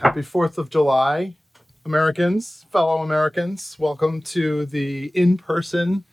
Happy 4th of July, Americans, fellow Americans. Welcome to the in person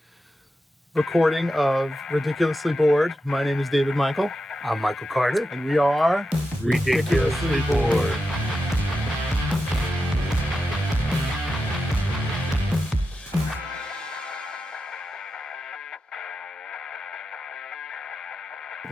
recording of Ridiculously Bored. My name is David Michael, I'm Michael Carter. and we are Ridiculously bored.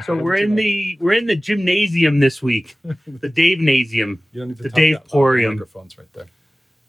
So we're in the we're in the gymnasium this week, the Dave Nasium. You don't need to the talk Dave that loud. The Porium. Microphone's right there.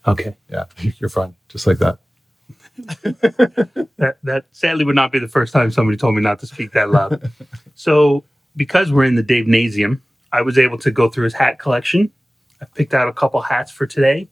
Okay, Yeah, you're fine. Just like that. that that sadly would not be the first time somebody told me not to speak that loud. so because we're in the Dave Nasium, I was able to go through his hat collection. I picked out a couple hats for today.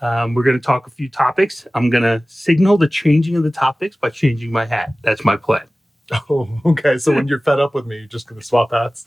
Um, we're going to talk a few topics. I'm going to signal the changing of the topics by changing my hat. That's my plan. Oh, okay. So when you're fed up with me, you're just going to swap hats.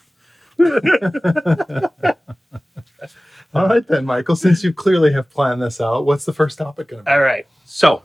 All right, then, Michael, since you clearly have planned this out, what's the first topic going to be? All right. So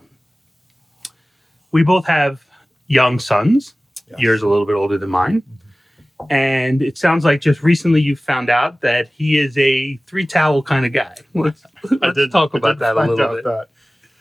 we both have young sons. Yes. Yours a little bit older than mine. Mm-hmm. And it sounds like just recently you found out that he is a three towel kind of guy. Let's, let's talk I about did that a little out bit. that.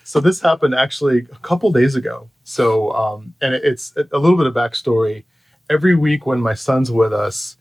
So this happened actually a couple days ago. So um, and it's a little bit of backstory. Every week when my son's with us,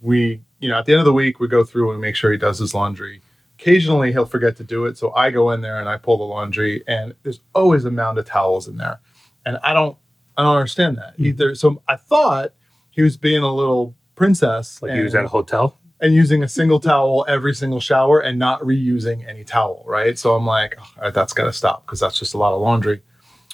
we you know at the end of the week we go through and we make sure he does his laundry. Occasionally he'll forget to do it, so I go in there and I pull the laundry, and there's always a mound of towels in there, and I don't I don't understand that Hmm. either. So I thought he was being a little princess, Like he was at a hotel. And using a single towel every single shower and not reusing any towel, right? So I'm like, "Oh, all right, that's got to stop because that's just a lot of laundry.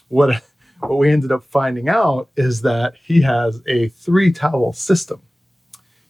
What what we ended up finding out is that he has a three towel system.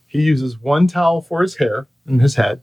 He uses one towel for his hair and his head,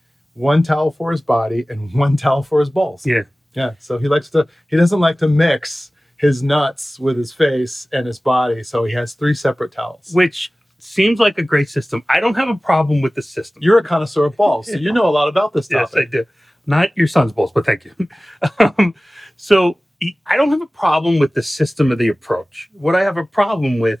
one towel for his body, and one towel for his balls. Yeah. Yeah. So he likes to he doesn't like to mix his nuts with his face and his body, so he has three separate towels. Which seems like a great system. I don't have a problem with the system. You're a connoisseur of balls, so you know a lot about this Yes. I do. Not your son's balls, but thank you. um, so I don't have a problem with the system of the approach. What I have a problem with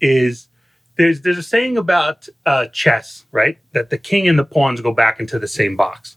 is there's there's a saying about uh, chess, right? That the king and the pawns go back into the same box.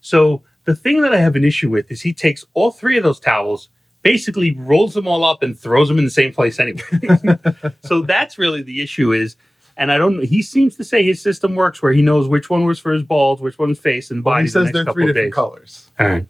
So the thing that I have an issue with is he takes all three of those towels, basically rolls them all up and throws them in the same place anyway. so that's really the issue is. And I don't. He seems to say his system works where he knows which one was for his balls, which one's face and Well, body. he says next they're three different days. colors. All right.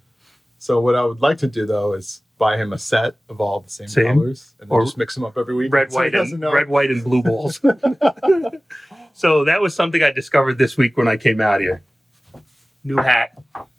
So what I would like to do though is buy him a set of all the same, Same. colors and then Or just mix them up every week. red, so white, doesn't and know. red, white, and blue balls. so that was something I discovered this week when I came out here. New hat,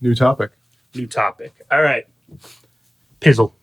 New topic. new topic. All right, Pizzle.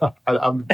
I, I'm,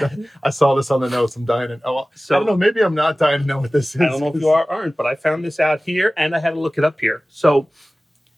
I saw this on the notes. I'm dying to know. So- I don't know. Maybe I'm not dying to know what this is. I don't know if you are or aren't, but I found this out here and I had to look it up here. So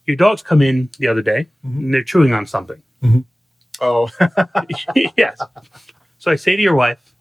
your dogs come in the other day Mhm. and they're chewing on something. Oh, yes. So I say to your wife,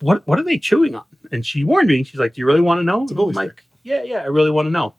"What what are they chewing on?" And she warned me. She's like, "Do you really want to know?" it's a like, stick. yeah, yeah, I really want to know.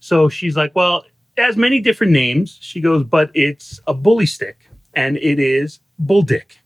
So she's like, well, it has many different names. She goes, but it's a bully stick and it is bull dick.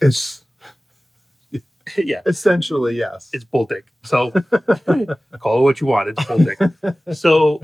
It's yeah, essentially yes. it's bull dick. So call it what you want. It's bull dick. So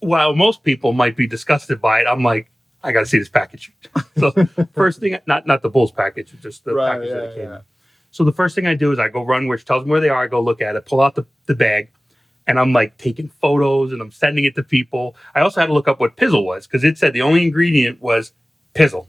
while most people might be disgusted by it, I'm like, I got to see this package. So first thing, not not the bulls package, just the right. package Yeah, that it came yeah. So the first thing I do is I go run, which tells me where they are. I go look at it, pull out the, the bag, and I'm like taking photos and I'm sending it to people. I also had to look up what pizzle was because it said the only ingredient was pizzle.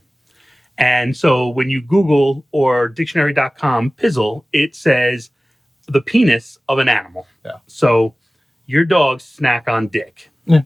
And so when you Google or dictionary.com pizzle, it says the penis of an animal. Yeah. So your dogs snack on dick. Yeah.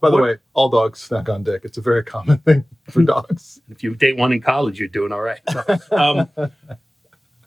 By the What- way, all dogs snack on dick. It's a very common thing for dogs. If you date one in college, you're doing all right. Um,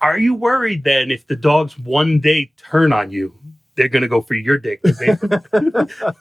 are you worried then if the dogs one day turn on you, they're going to go for your dick? They,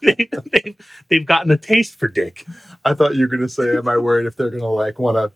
they, they, they've gotten a taste for dick. I thought you were gonna say, "Am I worried if they're gonna like want to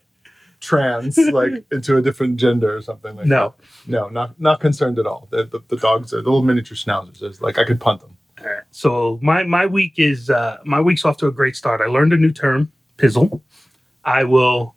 trans like into a different gender or something like No. that?" No, not not concerned at all. The, the, the dogs are the little miniature schnauzers. There's, like I could punt them. All right. So my my week is uh, my week's off to a great start. I learned a new term, pizzle. I will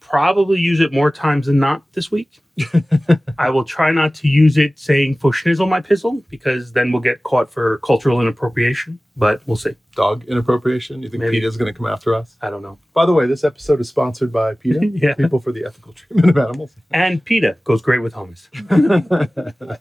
probably use it more times than not this week. I will try not to use it saying for schnizzle my pizzle because then we'll get caught for cultural inappropriation. But we'll see. Dog inappropriation. You think Maybe. PETA's going to come after us? I don't know. By the way, this episode is sponsored by PETA, Yeah. People for the Ethical Treatment of Animals. And PETA goes great with hummus.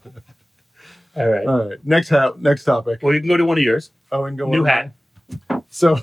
All right. All right, next ha- next topic. Well, you can go to one of yours. Oh, and go New hat. So,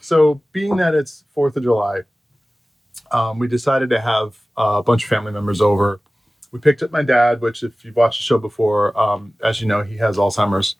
so being that it's Fourth of July, um, we decided to have uh, a bunch of family members over. We picked up my dad, which, if you've watched the show before, um, as you know, he has Alzheimer's.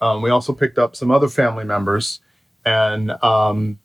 Um, we also picked up some other family members, and um,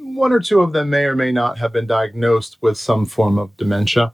one or two of them may or may not have been diagnosed with some form of dementia.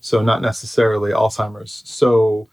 So, not necessarily Alzheimer's. So,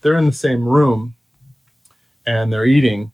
they're in the same room and they're eating.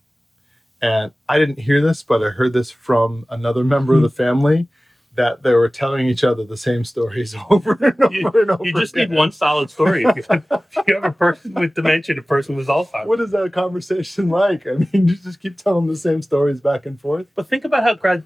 And I didn't hear this, but I heard this from another member of the family that they were telling each other the same stories over and over You, and over. you just need one solid story. If you, if you have a person with dementia, a person with Alzheimer's. What is that conversation like? I mean, you just keep telling the same stories back and forth. But think about how great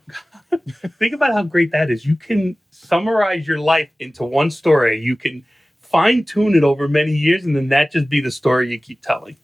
think about how great that is. You can summarize your life into one story. You can fine tune it over many years, and then that just be the story you keep telling.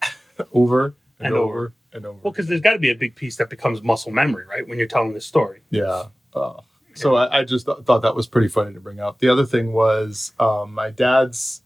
Over and, And over, over. and over. Well, because there's got to be a big piece that becomes muscle memory, right? When you're telling this story. Yeah. Uh, so I, I just th- thought that was pretty funny to bring up. The other thing was um, my dad's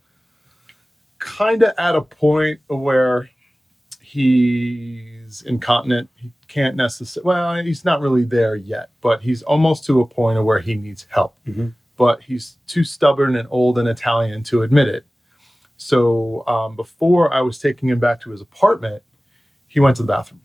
kind of at a point where he's incontinent. He can't necessarily, well, he's not really there yet, but he's almost to a point of where he needs help. Mhm. But he's too stubborn and old and Italian to admit it. So um, before I was taking him back to his apartment, he went to the bathroom.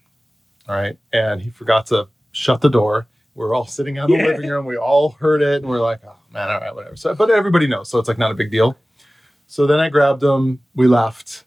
All right. And he forgot to shut the door. We're all sitting out in the Yeah. living room. We all heard it and we're like, oh man, all right, whatever. So, but everybody knows. So it's like not a big deal. So then I grabbed him. We left.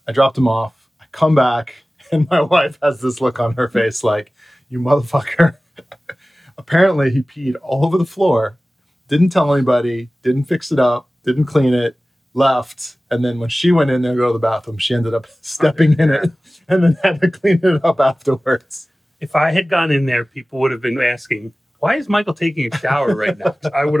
I dropped him off. I come back and my wife has this look on her face like, you motherfucker. Apparently he peed all over the floor, didn't tell anybody, didn't fix it up, didn't clean it, left. And then when she went in there to go to the bathroom, she ended up stepping in it and then had to clean it up afterwards. If I had gone in there, people would have been asking, "Why is Michael taking a shower right now?" I would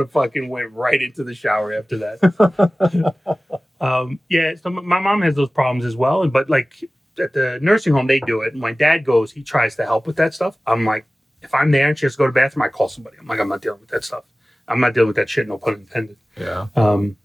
have fucking went right into the shower after that. um, yeah, so my mom has those problems as well, and but like at the nursing home, they do it. And my dad goes, he tries to help with that stuff. I'm like, if I'm there and she has to go to the bathroom, I call somebody. I'm like, I'm not dealing with that stuff. I'm not dealing with that shit. No pun intended. Yeah. Um,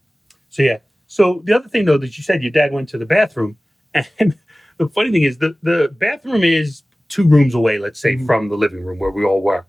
so yeah. So the other thing though that you said your dad went to the bathroom, and the funny thing is the the bathroom is two rooms away, let's say, Mhm. from the living room where we all were,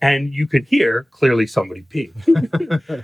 and you could hear clearly somebody pee.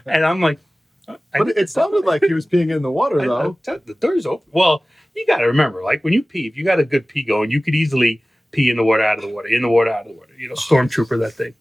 and I'm like, I But it sounded like he was peeing in the water I- though. I- the door's open. Well, you got to remember, like when you pee, if you got a good pee going, you could easily pee in the water, out of the water, in the water, out of the water. You know, stormtrooper that thing.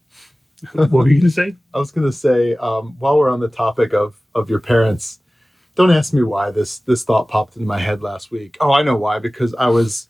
what were you gonna say? I was going to say, um, while we're on the topic of of your parents, don't ask me why this this thought popped into my head last week. Oh, I know why because I was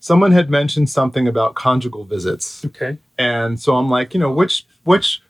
someone had mentioned something about conjugal visits, Okay. and so I'm like, you know, which which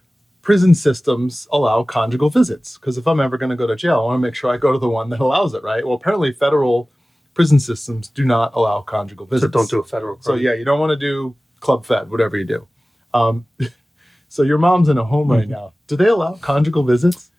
prison systems allow conjugal visits? Because if I'm ever going to go to jail, I want to make sure I go to the one that allows it, right? Well, apparently, federal prison systems do not allow conjugal visits. So don't do a federal. Crime. So yeah, you don't want to do club fed, whatever you do. Um, so your mom's in a home right now. Do they allow conjugal visits?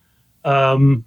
Um,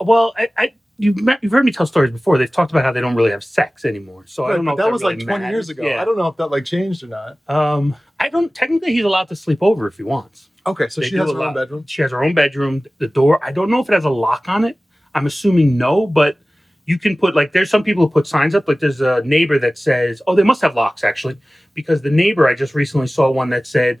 well, I, I you've met, you've heard me tell stories before. They've talked about how they don't really have sex anymore. So I Right, don't know. but if that was really like 20 years ago. Yeah. I don't know if that like changed or not. Um, I don't. Technically, he's allowed to sleep over if he wants. Okay, so They she do has her own bedroom. She has her own bedroom. The door. I don't know if it has a lock on it. I'm assuming no, but you can put like there's some people who put signs up. Like there's a neighbor that says, "Oh, they must have locks actually," because the neighbor I just recently saw one that said.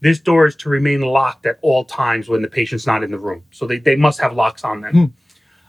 This door is to remain locked at all times when the patient's not in the room. So they, they must have locks on them.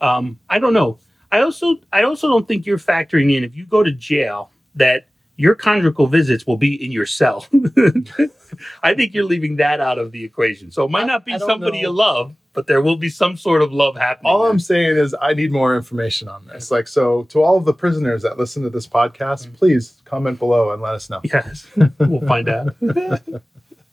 Um, I don't know. I also I also don't think you're factoring in if you go to jail that your conjugal visits will be in your cell. I think you're leaving that out of the equation. So it might not be somebody know. you love, but there will be some sort of love happening. All there. I'm saying is I need more information on this. Like, so to all of the prisoners that listen to this podcast, please comment below and let us know. Yes, we'll find out.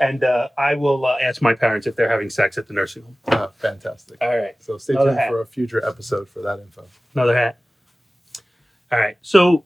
and uh, I will uh, ask my parents if they're having sex at the nursing home. Uh, fantastic. All right. So stay Another tuned hat. for a future episode for that info. Another hat. All right. So,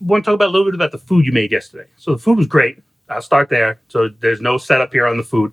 want to talk about a little bit about the food you made yesterday. So the food was great. I'll start there. So there's no setup here on the food,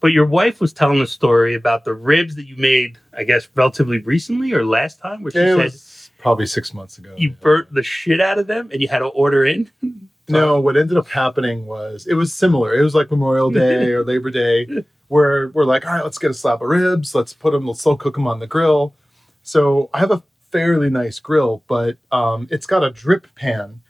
But your wife was telling a story about the ribs that you made, I guess, relatively recently or last time, where she it said was probably six months ago. you burnt the shit out of them and you had to order in. No, what ended up happening was it was similar. It was like Memorial Day or Labor Day, where we're like, all right, let's get a slab of ribs, let's put them, let's slow cook them on the grill. So I have a fairly nice grill, but um, it's got a drip pan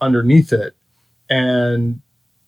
underneath it, and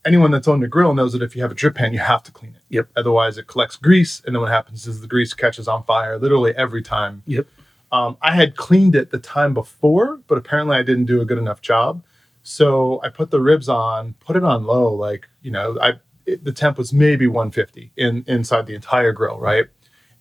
anyone that's owned a grill knows that if you have a drip pan, you have to clean it. Yep. Otherwise, it collects grease, and then what happens is the grease catches on fire literally every time. Yep. Um, I had cleaned it the time before, but apparently I didn't do a good enough job. So I put the ribs on, put it on low, like you know, I it, the temp was maybe 150 in inside the entire grill, right?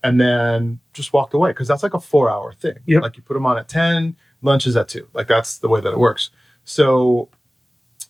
And then just walked away because that's like a four hour thing. Yep. Like you put them on at 10, lunch is at two. Like that's the way that it works. So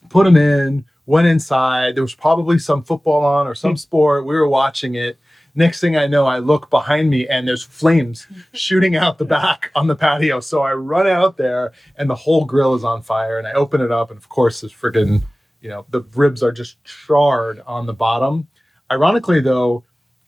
put them in, went inside. There was probably some football on or some hmm. sport. We were watching it. Next thing I know, I look behind me and there's flames shooting out the back on the patio. So I run out there and the whole grill is on fire. And I open it up, and of course, this freaking, you know, the ribs are just charred on the bottom. Ironically, though,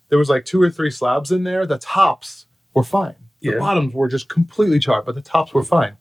there was like two or three slabs in there. The tops were fine. The Yeah. bottoms were just completely charred, but the tops were fine.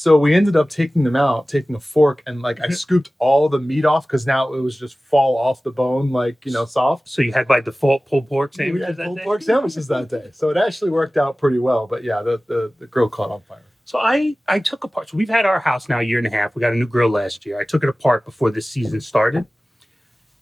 So we ended up taking them out, taking a fork, and like I mm-hmm. scooped all the meat off because now it was just fall off the bone, like you know, soft. So you had by default pulled pork We sandwiches had that pulled day? pork sandwiches that day, so it actually worked out pretty well. But yeah, the the, the grill caught on fire. So I I took apart. So we've had our house now a year and a half. We got a new grill last year. I took it apart before this season started,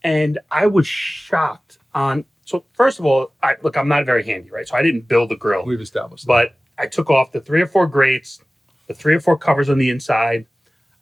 and I was shocked on. So first of all, I look. I'm not very handy, right? So I didn't build the grill, We've established. that. but I took off the three or four grates, the three or four covers on the inside.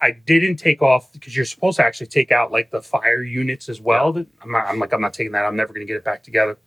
I didn't take off because you're supposed to actually take out like the fire units as well. I'm not. I'm like I'm not taking that. I'm never going to get it back together.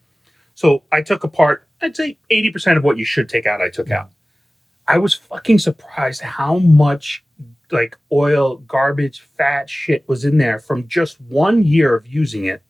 So I took apart. I'd say eighty percent of what you should take out. I took out. I was fucking surprised how much like oil, garbage, fat shit was in there from just one year of using it.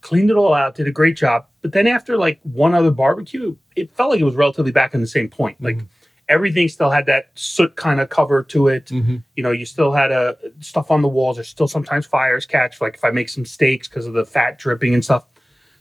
Cleaned it all out, did a great job. But then after like one other barbecue, it felt like it was relatively back in the same point. Like mm-hmm. Everything still had that soot kind of cover to it. Mhm. You know, you still had uh, stuff on the walls. There's still sometimes fires catch, like if I make some steaks because of the fat dripping and stuff.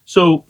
So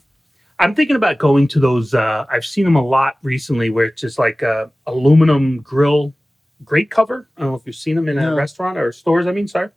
I'm thinking about going to those. Uh, I've seen them a lot recently where it's just like a aluminum grill grate cover. I don't know if you've seen them in a restaurant or stores. I mean, sorry.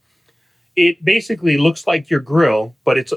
It basically looks like your grill, but it's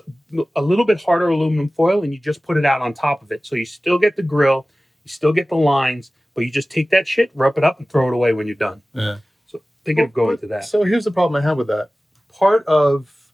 a little bit harder aluminum foil, and you just put it out on top of it. So you still get the grill, you still get the lines, but you just take that shit, rub it up, and throw it away when you're done. Yeah. So thinking of going But- to that. So here's the problem I have with that. Part of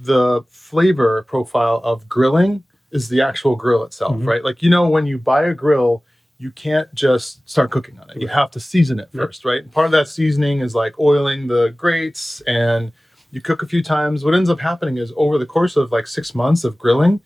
the flavor profile of grilling is the actual grill itself, Mhm. right? Like you know, when you buy a grill, you can't just start cooking on it. You have to season it Yep. first, right? And part of that seasoning is like oiling the grates and you cook a few times. What ends up happening is over the course of like six months of grilling,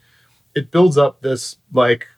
it builds up this like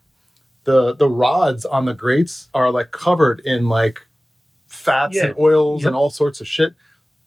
the the rods on the grates are like covered in like fats Yeah. and oils Yep. and all sorts of shit.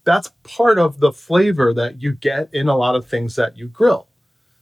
That's part of the flavor that you get in a lot of things that you grill.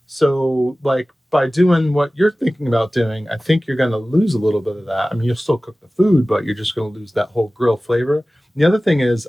So like by doing what you're thinking about doing, I think you're going to lose a little bit of that. I mean, you'll still cook the food, but you're just going to lose that whole grill flavor. And the other thing is,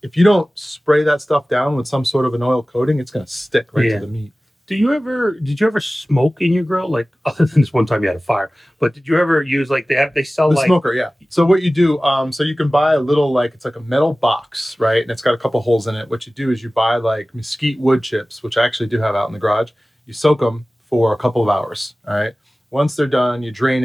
if you don't spray that stuff down with some sort of an oil coating, it's going to stick right Yeah. to the meat. Do you ever did you ever smoke in your grill? Like other than this one time you had a fire, but did you ever use like they have they sell The like smoker, yeah. So what you do, um, so you can buy a little like it's like a metal box, right? And it's got a couple holes in it. What you do is you buy like mesquite wood chips, which I actually do have out in the garage. You soak them for a couple of hours, all right. Once they're done, you drain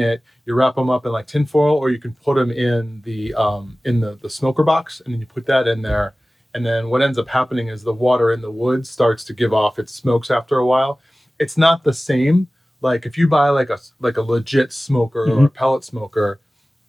it. You wrap them up in like tinfoil, or you can put them in the um, in the the smoker box, and then you put that in there. And then what ends up happening is the water in the wood starts to give off its smokes after a while. It's not the same. Like if you buy like a like a legit smoker or a pellet smoker,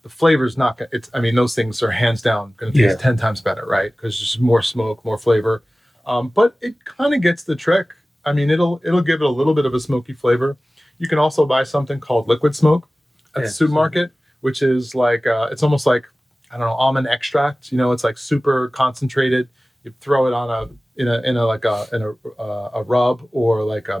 the flavor's not gonna it's i mean those things are hands down gonna taste Yeah. 10 times better right because there's more smoke more flavor um, but it kind of gets the trick i mean it'll it'll give it a little bit of a smoky flavor you can also buy something called liquid smoke at Yeah, the supermarket which is like uh, it's almost like i don't know almond extract you know it's like super concentrated you throw it on a in a in a like a in a, uh, a rub or like a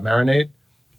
marinade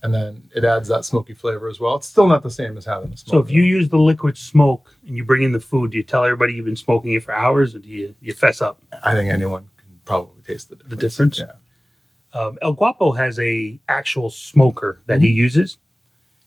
and then it adds that smoky flavor as well it's still not the same as having the smoke So if you use the liquid smoke and you bring in the food, do you tell everybody you've been smoking it for hours, or do you you fess up? I think anyone can probably taste the difference. The difference? Yeah. Um, El Guapo has a actual smoker that he uses,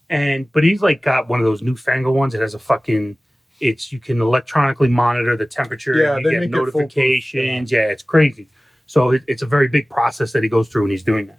and but he's like got one of those newfangled ones that has a fucking. It's you can electronically monitor the temperature. Yeah, you get make it notifications. Yeah. it's crazy. So it, it's a very big process that he goes through, and he's doing that.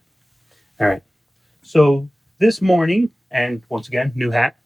All right. So this morning, and once again, new hat,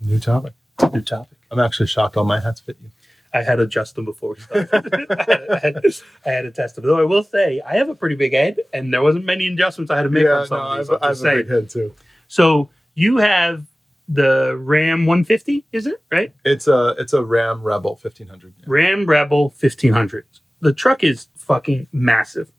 New topic. new topic. I'm actually shocked all my hats fit you. I had to adjust them before we started. I, had, I had to test them. Though I will say, I have a pretty big head, and there wasn't many adjustments I had to make yeah, on some no, of I these. have, I'm I have a big head too. So you have the Ram 150, is it right? It's a it's a Ram Rebel 1500. yeah. Ram Rebel 1500. The truck is fucking massive.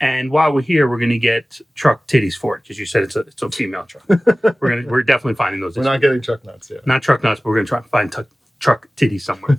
And while we're here, we're gonna get truck titties for it because you said it's a it's a female truck. we're gonna we're definitely finding those. We're not getting truck nuts yet. not truck nuts, but we're gonna try and find tuck truck titties somewhere.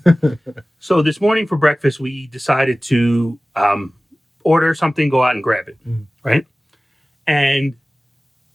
so this morning for breakfast, we decided to um, order something, go out and grab it, Mhm. right? And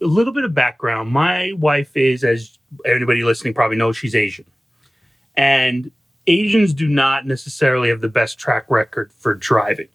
a little bit of background: my wife is, as anybody listening probably knows, she's Asian, and Asians do not necessarily have the best track record for driving.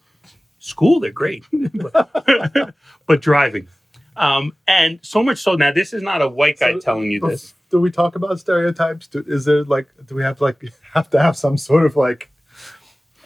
School, they're great, but, but driving. Um, and so much so now, this is not a white guy So, telling you this. Do we talk about stereotypes? Do, is there like do we have to like have to have some sort of like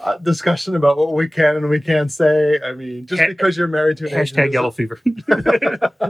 uh, discussion about what we can and we can't say? I mean, just Ha- because you're married to an Asian Hashtag yellow fever.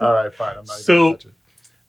All right, fine. I'm not. So- gonna touch it.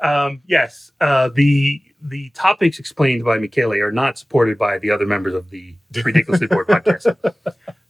Um, yes, uh, the the topics explained by Michael are not supported by the other members of the Ridiculously Bored podcast.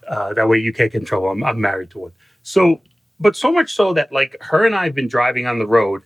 Uh, that way you can't in. I'm, I'm married to one. So, but so much so that like her and I have been driving on the road,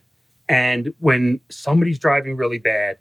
and when somebody's driving really bad,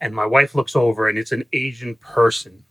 and my wife looks over and it's an Asian person,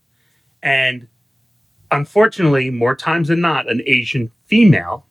and unfortunately, more times than not, an Asian female,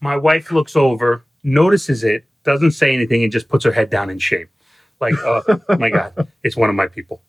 my wife looks over, notices it, doesn't say anything, and just puts her head down in shame. Like, oh my God, it's one of my people.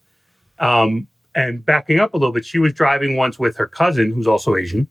Um, and backing up a little bit, she was driving once with her cousin, who's also Asian,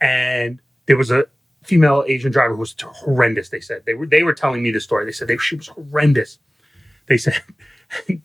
and there was a female Asian driver who was horrendous. They said they were they were telling me the story. They said they, she was horrendous. They said,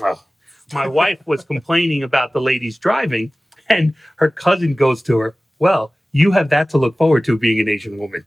oh. my wife was complaining about the ladies driving, and her cousin goes to her, "Well, you have that to look forward to being an Asian woman."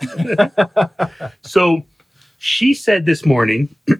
so she said this morning,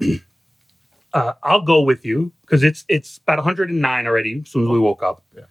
uh, "I'll go with you because it's it's about 109 already." As soon as we woke up, Yeah.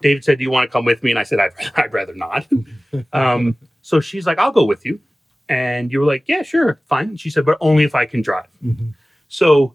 David said, "Do you want to come with me?" And I said, "I'd, I'd rather not." um, so she's like, "I'll go with you," and you were like, "Yeah, sure, fine." And she said, "But only if I can drive." Mhm. So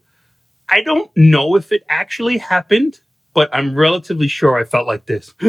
I don't know if it actually happened, but I'm relatively sure I felt like this.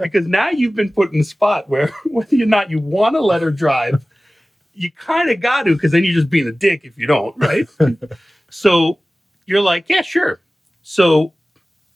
because now you've been put in a spot where whether or not you want to let her drive, you kind of got to, because then you're just being a dick if you don't, right? so you're like, yeah, sure. So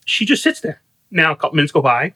she just sits there. Now a couple minutes go by,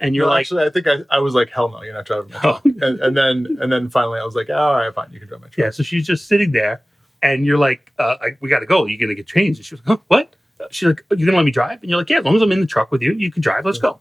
and you're No, like, actually, I think I, I was like, hell no, you're not driving my truck. and, and then and then finally, I was like, oh, all right, fine, you can drive my truck. Yeah, so she's just sitting there, and you're like, uh, I, "We got to go. You're gonna get changed." And she was like, huh, "What?" She's like, "You're gonna let me drive?" And you're like, "Yeah, as long as I'm in the truck with you, you can drive. Let's go."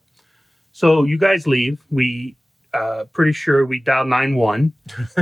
So you guys leave. We uh, pretty sure we dialed nine one.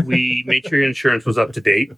We made sure your insurance was up to date,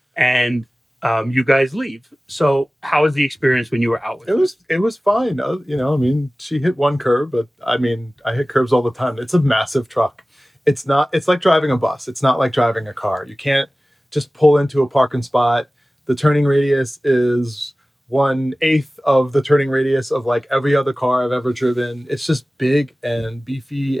and um, you guys leave. So how was the experience when you were out with? It her? was it was fine. Uh, you know, I mean, she hit one curb, but I mean, I hit curbs all the time. It's a massive truck. It's not. It's like driving a bus. It's not like driving a car. You can't just pull into a parking spot. The turning radius is one eighth of the turning radius of like every other car I've ever driven. It's just big and beefy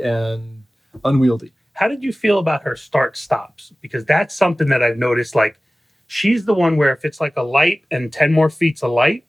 and unwieldy. How did you feel about her start stops? Because that's something that I've noticed. Like, she's the one where if it's like a light and 10 more feet's a light,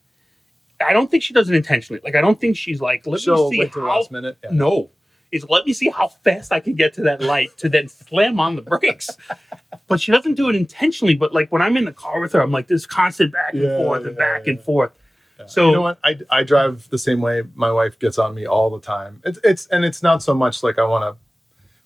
I don't think she does it intentionally. Like, I don't think she's like, let She'll me see wait till the how. last minute. Yeah. No, is let me see how fast I can get to that light to then slam on the brakes. but she doesn't do it intentionally. But like when I'm in the car with her, I'm like this constant back and Yeah, forth and yeah, back and forth. So- you know what? I, I drive the same way. My wife gets on me all the time. It's it's and it's not so much like I want to.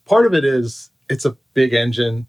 Part of it is it's a big engine.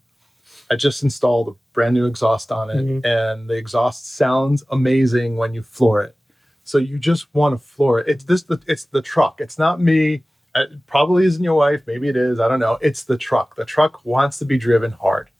I just installed a brand new exhaust on it, Mhm. and the exhaust sounds amazing when you floor it. So you just want to floor it. It's this. The, it's the truck. It's not me. It probably isn't your wife. Maybe it is. I don't know. It's the truck. The truck wants to be driven hard.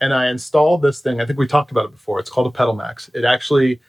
And I installed this thing. I think we talked about it before. It's called a pedal max. It actually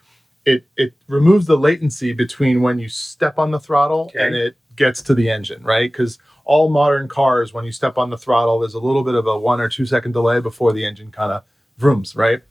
it it removes the latency between when you step on the throttle Okay. and it gets to the engine, right? Because all modern cars, when you step on the throttle, there's a little bit of a one or two second delay before the engine kind of vrooms, right?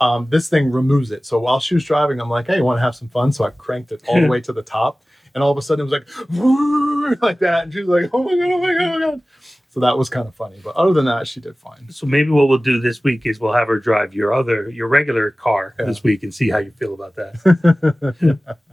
um, this thing removes it. So while she was driving, I'm like, hey, you want to have some fun? So I cranked it all the way to the top. And all of a sudden it was like, like that. And she was like, oh my God, oh my God, oh my God. So that was kind of funny. But other than that, she did fine. So maybe what we'll do this week is we'll have her drive your other, your regular car Yeah. this week and see how you feel about that.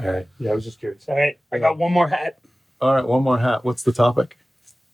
All right. Yeah, I was just curious. All right. I got one more hat. All right, one more hat. What's the topic?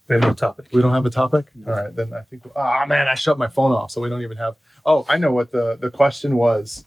We have no topic. We don't have a topic. All right, then I think. Ah, man, I shut my phone off, so we don't even have. Oh, I know what the the question was.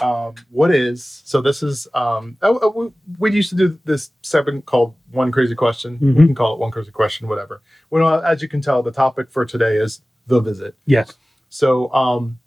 Um, what is so? This is um. uh, uh, we, we used to do this segment called One Crazy Question. We Mhm. can call it One Crazy Question, whatever. Well, as you can tell, the topic for today is the visit. Yes. So um,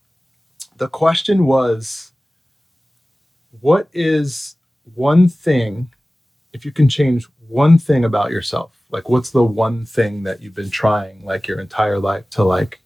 the question was, what is one thing, if you can change one thing about yourself, like what's the one thing that you've been trying like your entire life to like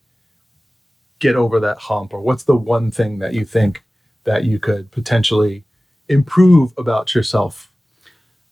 get over that hump, or what's the one thing that you think that you could potentially improve about yourself?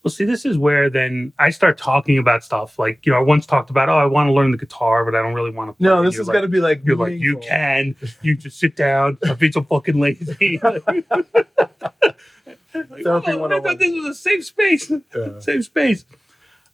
Well, see, this is where then I start talking about stuff like, you know, I once talked about, oh, I want to learn the guitar, but I don't really want to. No, this has going to be like You're like, you can. You just sit down. I'm being so fucking lazy. Like, Therapy oh, I 101. thought this was a safe space. Yeah. Safe space.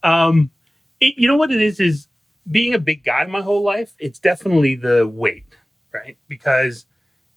Um, it, you know what it is? Is being a big guy my whole life. It's definitely the weight, right? Because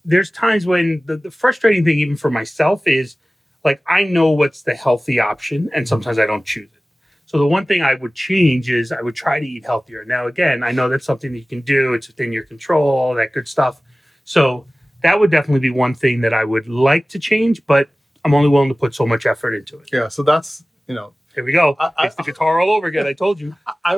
there's times when the, the frustrating thing, even for myself, is like I know what's the healthy option, and sometimes I don't choose it. So the one thing I would change is I would try to eat healthier. Now, again, I know that's something that you can do. It's within your control, all that good stuff. So that would definitely be one thing that I would like to change, but I'm only willing to put so much effort into it. Yeah, so that's you know Here we go. I- I- it's the guitar all over again. I told you. I- I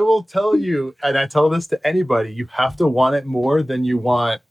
will tell you, and I tell this to anybody, you have to want it more than you want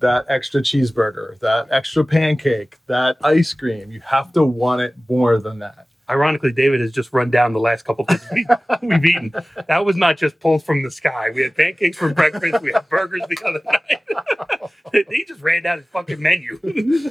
that extra cheeseburger, that extra pancake, that ice cream. You have to want it more than that. Ironically, David has just run down the last couple things we, we've eaten. That was not just pulled from the sky. We had pancakes for breakfast. We had burgers the other night. he just ran down his fucking menu.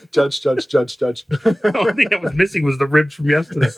Judge, judge, judge, judge. the only thing that was missing was the ribs from yesterday.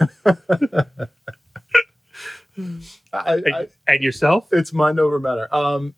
I, And, I, and yourself? it's mind over matter. Um,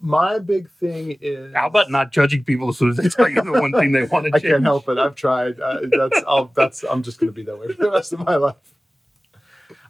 my big thing is How about not judging people as soon as they tell you the one thing they want to I can't help it. I've tried. Uh, that's I'll, that's I'm just going to be that way for the rest of my life.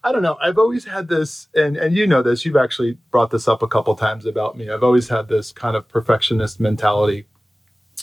I don't know. I've always had this, and and you know this. You've actually brought this up a couple times about me. I've always had this kind of perfectionist mentality,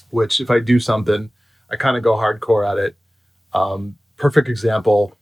which if I do something, I kind of go hardcore at it. Um, perfect example.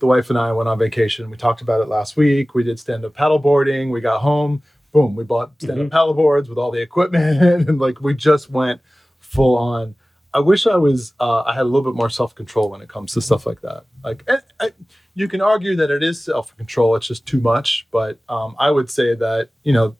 The wife and I went on vacation. We talked about it last week. We did stand up paddleboarding. We got home. Boom. We bought stand up paddle boards with all the equipment, and like we just went full on. I wish I was. Uh, I had a little bit more self control when it comes to stuff like that. Like, eh, eh, you can argue that it is self control. It's just too much. But um, I would say that you know,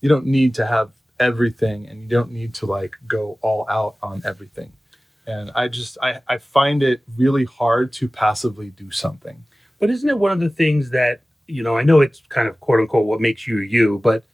you don't need to have everything, and you don't need to like go all out on everything. And I just, I, I find it really hard to passively do something. But isn't it one of the things that, you know, I know it's kind of quote unquote what makes you you, but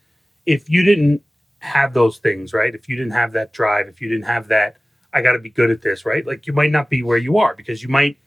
if you didn't have those things, right? If you didn't have that drive, if you didn't have that, I got to be good at this, right? Like you might not be where you are because you might,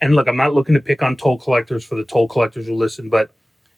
and look, I'm not looking to pick on toll collectors for the toll collectors who listen, but,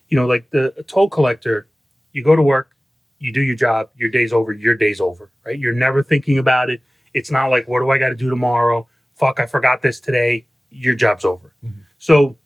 you know, like the a toll collector, you go to work, you do your job, your day's over, your day's over, right? You're never thinking about it. It's not like, what do I got to do tomorrow? Fuck, I forgot this today. Your job's over. Mhm. So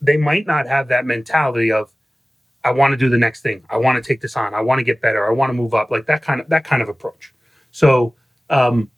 they might not have that mentality of, I want to do the next thing. I want to take this on. I want to get better. I want to move up. Like that kind of that kind of approach. So, um,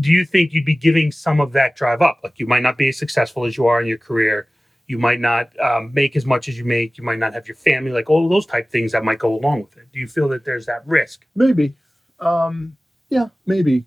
do you think you'd be giving some of that drive up? Like you might not be as successful as you are in your career. You might not um, make as much as you make. You might not have your family. Like all of those type things that might go along with it. Do you feel that there's that risk? Maybe. Um, yeah, maybe.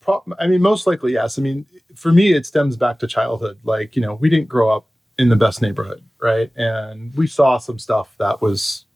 Pro- I mean, most likely, yes. I mean, for me, it stems back to childhood. Like, you know, we didn't grow up in the best neighborhood, right? And we saw some stuff that was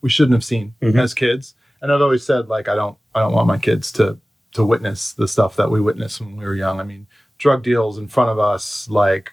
we shouldn't have seen Mhm. as kids. And I've always said, like, I don't, I don't want my kids to to witness the stuff that we witnessed when we were young. I mean, drug deals in front of us, like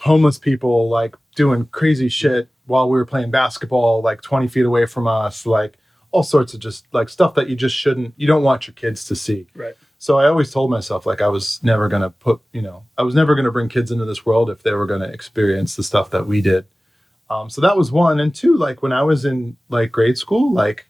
homeless people, like doing crazy shit while we were playing basketball, like 20 feet away from us, like all sorts of just like stuff that you just shouldn't you don't want your kids to see Right. So i always told myself like i was never going to put you know i was never going to bring kids into this world if they were going to experience the stuff that we did um, so that was one and two like when i was in like grade school like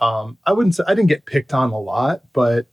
um, i wouldn't say i didn't get picked on a lot but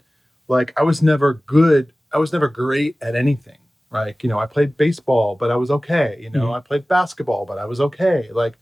like I was never good. I was never great at anything. Like, you know, I played baseball, but I was okay. You know, Mhm. I played basketball, but I was okay. Like,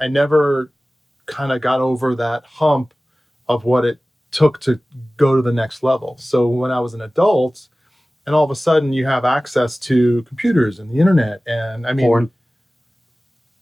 I never kind of got over that hump of what it took to go to the next level. So when I was an adult, and all of a sudden you have access to computers and the internet, and I mean, porn,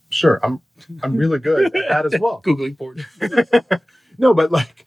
sure, I'm I'm really good at that as well. googling porn. no, but like,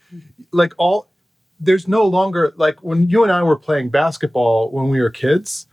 like all, there's no longer like when you and I were playing basketball when we were kids,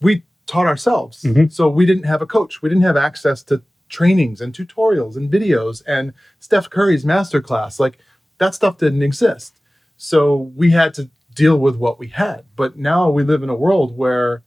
we taught ourselves. Mhm. So we didn't have a coach. We didn't have access to trainings and tutorials and videos and Steph Curry's masterclass. Like that stuff didn't exist. So we had to deal with what we had. But now we live in a world where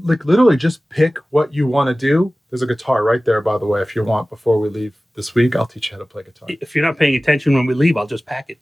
like literally just pick what you want to do. There's a guitar right there, by the way. If you want, before we leave this week, I'll teach you how to play guitar. If you're not paying attention when we leave, I'll just pack it.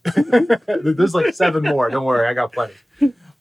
There's like seven more. Don't worry, I got plenty.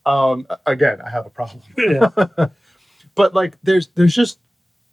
Um, again, I have a problem. Yeah. But like, there's there's just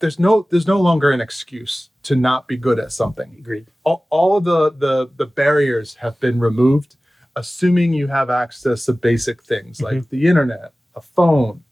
there's no there's no longer an excuse to not be good at something. Agreed. All, all of the the the barriers have been removed, assuming you have access to basic things like mm-hmm. the internet, a phone,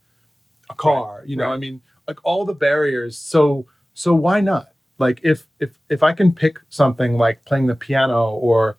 a car. You know, right. I mean, like all the barriers. So so why not? Like if if if I can pick something like playing the piano or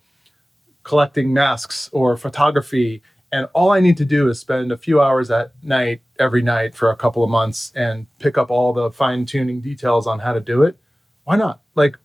collecting masks or photography and all I need to do is spend a few hours at night every night for a couple of months and pick up all the fine tuning details on how to do it. Why not? Like,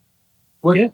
what? Yeah.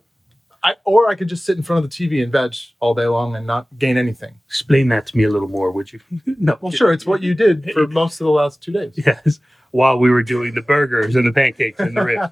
I or I could just sit in front of the TV and veg all day long and not gain anything. Explain that to me a little more, would you? no. Well, sure, it's what you did for most of the last two days. Yes, while we were doing the burgers and the pancakes and the ribs.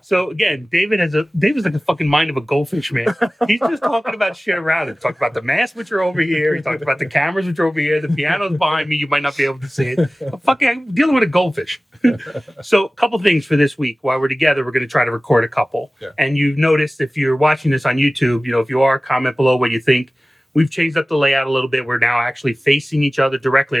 so again, David has a David's like a fucking mind of a goldfish, man. He's just talking about shit around him. Talked about the masks which are over here. He talked about the cameras which are over here. The piano's behind me. You might not be able to see it. Fucking, I'm dealing with a goldfish. so, a couple things for this week. While we're together, we're going to try to record a couple. Yeah. And you've noticed if you're watching this on YouTube, you know, if you are, comment below what you think. We've changed up the layout a little bit. We're now actually facing each other directly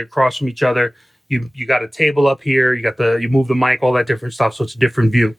across from each other. You you got a table up here. You got the you move the mic, all that different stuff. So it's a different view.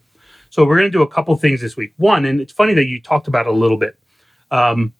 So we're going to do a couple things this week. One, and it's funny that you talked about it a little bit. Um,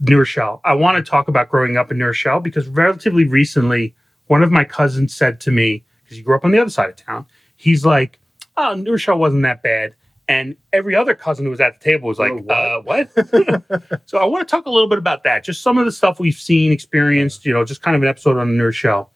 New Rochelle. I want to talk about growing up in New Rochelle because relatively recently, one of my cousins said to me, because he grew up on the other side of town, he's like, "Oh, New Rochelle wasn't that bad." And every other cousin who was at the table was like, Oh, uh, what? so I want to talk a little bit about that. Just some of the stuff we've seen, experienced, you know, just kind of an episode on Rochelle.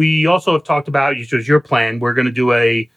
We also have talked about, which was your plan, we're going to do a,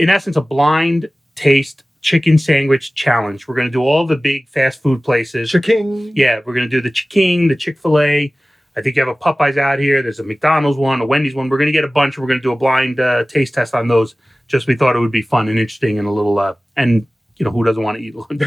in essence, a blind taste chicken sandwich challenge. We're going to do all the big fast food places. Shaking. Yeah, we're going to do the King, the Chick fil A. I think you have a Popeyes out here. There's a McDonald's one, a Wendy's one. We're going to get a bunch. We're going to do a blind uh, taste test on those. Just we thought it would be fun and interesting and a little, uh, and you know, who doesn't want to eat lunch?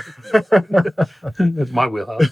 That's my wheelhouse.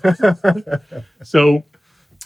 so,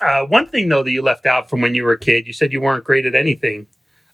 uh, one thing though that you left out from when you were a kid, you said you weren't great at anything.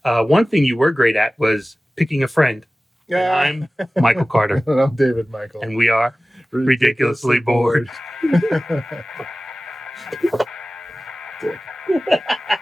Uh, one thing you were great at was picking a friend. And Yeah. I'm Michael Carter, I'm David Michael. and we are ridiculously bored.